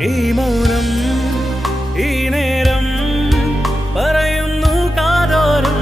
ഈ മൗനം ഈ നേരം പറയുന്നു കാതോരം.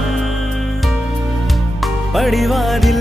പടിവാതിൽ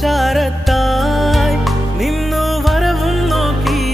ചാരത്തായി നിന്നു വരവും നോക്കി.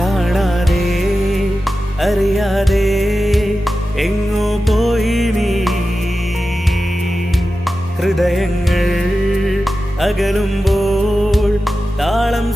കാണാതെ അറിയാതെ എങ്ങോ പോയി നീ. ഹൃദയങ്ങൾ അകലുമ്പോൾ താളം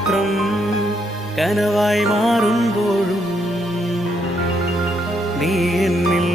മാത്രം കനവായി മാറുമ്പോഴും നീ എന്നിൽ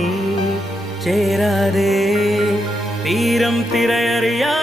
ചേരാതെ തീരം തിരയറിയാ